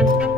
Dagnamme.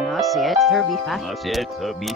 Nasiet Herbie Nasiet Herbie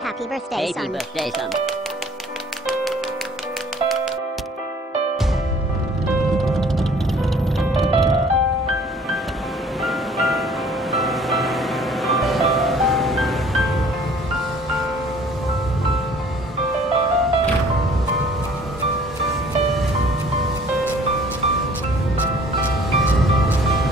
Happy birthday, Happy son. birthday, son.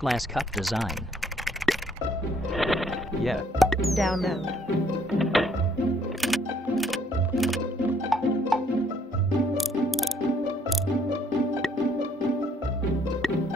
Glass cup design. Yeah. Download.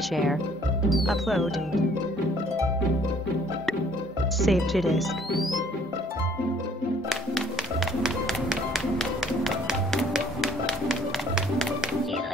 Share. Uploading. Save to disk.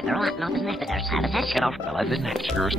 You're right, not the next have a test. Get off below the next yours.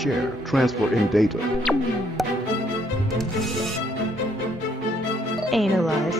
Share. Transfer in data. Analyze.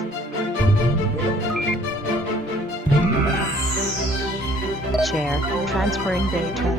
Share. Transferring data.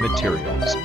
Materials.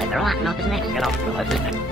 You're right, not the next Get off the next.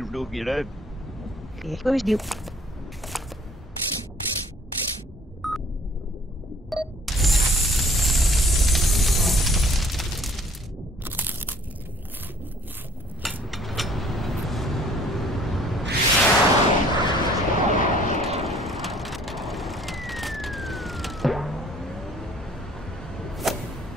Nasir Rugira. Who's you?